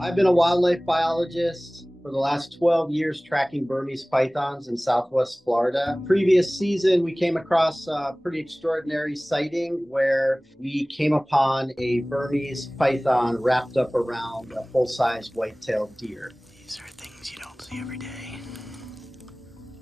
I've been a wildlife biologist for the last 12 years tracking Burmese pythons in southwest Florida. Previous season, we came across a pretty extraordinary sighting where we came upon a Burmese python wrapped up around a full size white tailed deer. These are things you don't see every day.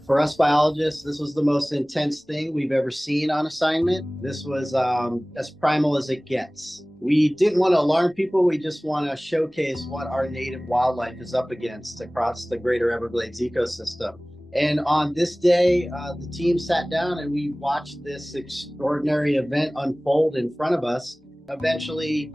For us biologists, this was the most intense thing we've ever seen on assignment. This was um, as primal as it gets. We didn't want to alarm people. We just want to showcase what our native wildlife is up against across the greater Everglades ecosystem. And on this day, uh, the team sat down and we watched this extraordinary event unfold in front of us. Eventually,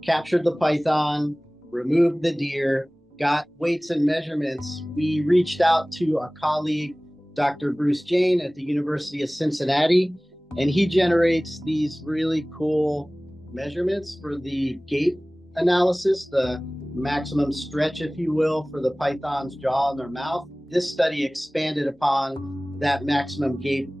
captured the python, removed the deer, got weights and measurements. We reached out to a colleague Dr. Bruce Jayne at the University of Cincinnati, and he generates these really cool measurements for the gape analysis, the maximum stretch, if you will, for the python's jaw and their mouth. This study expanded upon that maximum gape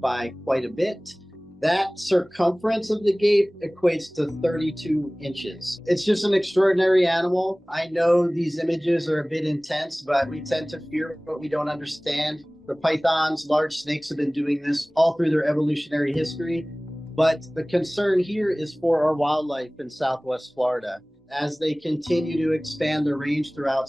by quite a bit. That circumference of the gape equates to 32 inches. It's just an extraordinary animal. I know these images are a bit intense, but we tend to fear what we don't understand. The pythons, large snakes have been doing this all through their evolutionary history. But the concern here is for our wildlife in Southwest Florida. As they continue to expand their range throughout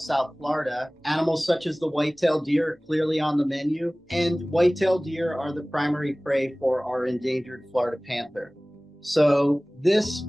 South Florida, animals such as the white-tailed deer are clearly on the menu, and white-tailed deer are the primary prey for our endangered Florida panther. So this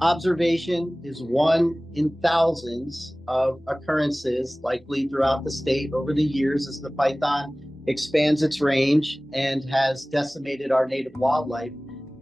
observation is one in thousands of occurrences likely throughout the state over the years as the python expands its range and has decimated our native wildlife.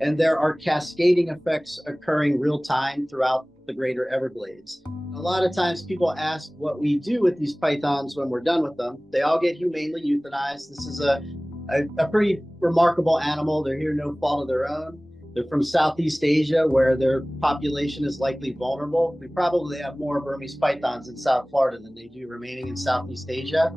And there are cascading effects occurring real time throughout the greater Everglades. A lot of times people ask what we do with these pythons when we're done with them. They all get humanely euthanized. This is a, a, a pretty remarkable animal. They're here no fault of their own. They're from Southeast Asia, where their population is likely vulnerable. We probably have more Burmese pythons in South Florida than they do remaining in Southeast Asia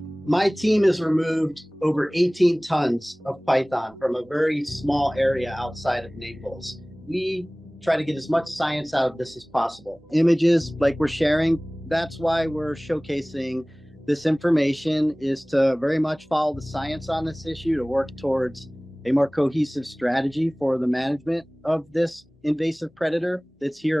my team has removed over 18 tons of python from a very small area outside of Naples. We try to get as much science out of this as possible. Images like we're sharing, that's why we're showcasing this information is to very much follow the science on this issue to work towards a more cohesive strategy for the management of this invasive predator that's here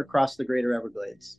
across the greater Everglades.